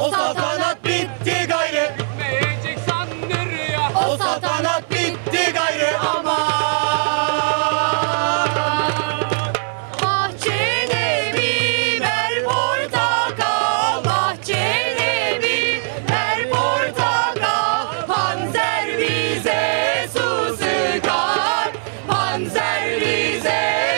O saltanat bitti gayrı Bitmeyecek sandır ya. O saltanat bitti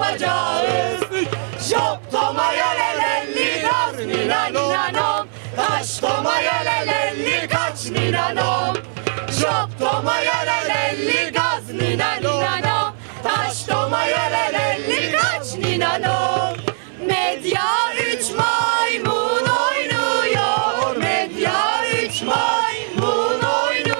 yapacağız. Şop toma yelelelli gaz nina ninanom Taş toma yelelelli kaç ninanom Şop toma yelelelli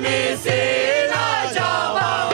misin acaba?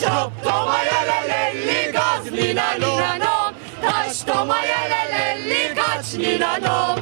Şop toma yelelelli gaz nina ninanom Taş toma yelelelli kaç ninanom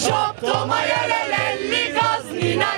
Şop toma yelelelli gaz nina